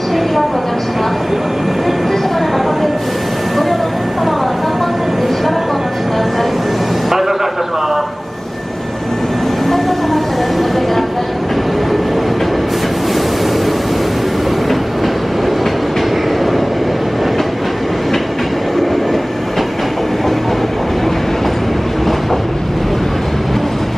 終了をお願いしま。